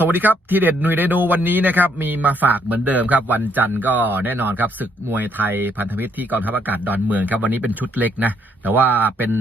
สวัสดีครับ ทีเด็ดหนุยไดโนวันนี้นะครับมีมาฝากเหมือนเดิมครับ วันจันทร์ก็แน่นอนครับศึกมวยไทยพันธมิตรที่กองทัพอากาศดอนเมืองครับ วันนี้เป็นชุดเล็กนะ แต่ว่าเป็น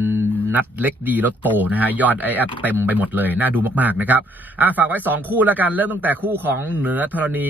นัดเล็กดีรถโตนะฮะยอดไอแอดเต็มไปหมดเลยน่าดูมากๆนะครับอะฝากไว้ 2 คู่แล้วกันเริ่มตั้งแต่คู่ของเหนือธรณี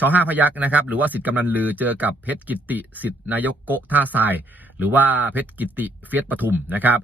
ชอห้าพยักษ์นะครับหรือว่าสิทธิ์กำนันลือเจอกับเพชรกิติสิทธิ์นายกโกท่าทราย หรือว่าเพชรกิติเฟียสปทุมนะครับ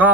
ก็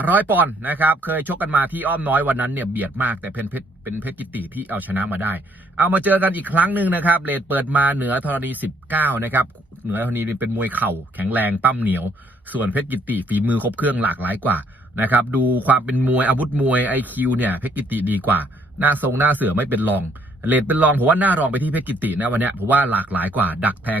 ร้อยปอนด์นะครับ เคยชกกันมาที่อ้อมน้อยวันนั้นเนี่ยเบียดมากแต่เป็นเพชรเป็นเพชรกิติที่เอาชนะมาได้ เอามาเจอกันอีกครั้งหนึ่งนะครับเลดเปิดมาเหนือธรณี 19 นะครับ เหนือธรณีเป็นมวยเข่าแข็งแรงปั้มเหนียว ส่วนเพชรกิติฝีมือครบเครื่องหลากหลายกว่านะครับดูความเป็นมวยอาวุธมวย IQ เนี่ยเพชรกิติดีกว่า หน้าทรงหน้าเสือไม่เป็นรองเลดเป็นรองผมว่าหน้ารองไปที่เพชรกิตินะวันนี้ผมว่าหลากหลายกว่า ดักแทง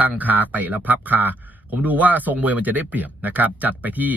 ตั้งคาเตะแล้วพับคา ผมดูว่าทรงมวยมันจะได้เปรียบนะครับ จัดไปที่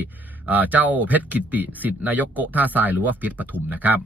เจ้าเพชรกิติสิทธิ์นายกโกท่าทรายหรือว่าเฟียสปทุมนะครับ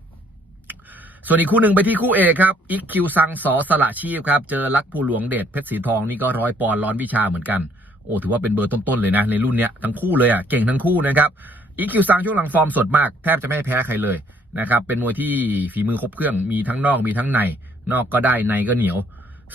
ส่วนอีกคู่หนึ่งไปที่คู่เอกครับอีกคิวซังสอสละชีพครับเจอลักภูหลวงเดชเพชรสีทองนี่ก็ร้อยปอนร้อนวิชาเหมือนกันโอ้ถือว่าเป็นเบอร์ต้นๆเลยนะในรุ่นเนี้ยทั้งคู่เลยอะเก่งทั้งคู่นะครับอีคิวซังช่วงหลังฟอร์มสดมากแทบจะไม่แพ้ใครเลยนะครับเป็นมวยที่ฝีมือครบเครื่องมีทั้งนอกมีทั้งใน นอกก็ได้ในก็เหนียว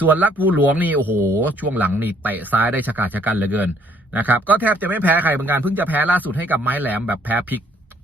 ส่วนลักภูหลวงนี่โอ้โห ช่วงหลังนี่เตะซ้ายได้ฉกาจชะกันเหลือเกินนะครับก็แทบจะไม่แพ้ใครเหมือนกันเพิ่งจะแพ้ล่าสุดให้กับไม้แหลมแบบแพ้พลิก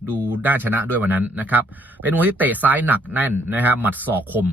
ดูด้านชนะด้วยวันนั้นนะครับเป็นมวยที่เตะซ้ายหนักแน่นนะครับหมัดศอกคม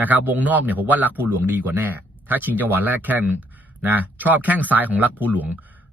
นะครับวงนอกเนี่ยผมว่าลักภูหลวงดีกว่าแน่ ถ้าชิงจังหวะแรกแข้งนะชอบแข้งซ้ายของลักภูหลวง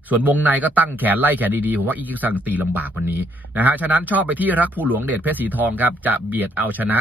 ส่วนวงในก็ตั้งแขนไล่แขนดีๆผมว่าอีคิวซังตีลำบากวันนี้นะฮะฉะนั้นชอบไปที่รักภูหลวงเดชเพชรสีทองครับจะเบียดเอาชนะ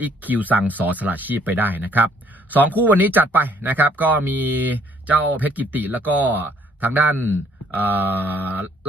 อีกคิวซังสอสละชีพไปได้นะครับสองคู่วันนี้จัดไปนะครับ ก็มีเจ้าเพชรกิติแล้วก็ทางด้าน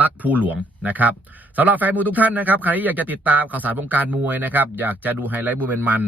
ลักภูหลวงนะครับสำหรับแฟนมวยทุกท่านนะครับใครที่อยากจะติดตามข่าวสารวงการมวยนะครับอยากจะดูไฮไลท์มวยมัน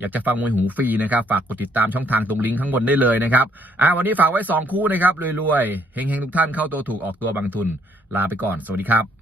อยากจะฟังมวยหูฟรีนะครับ ฝากกดติดตามช่องทางตรงลิงก์ข้างบนได้เลยนะครับอ่าวันนี้ฝากไว้ 2 คู่นะครับรวยๆเฮงๆ ทุกท่านเข้าตัวถูกออกตัวบางทุน ลาไปก่อน สวัสดีครับ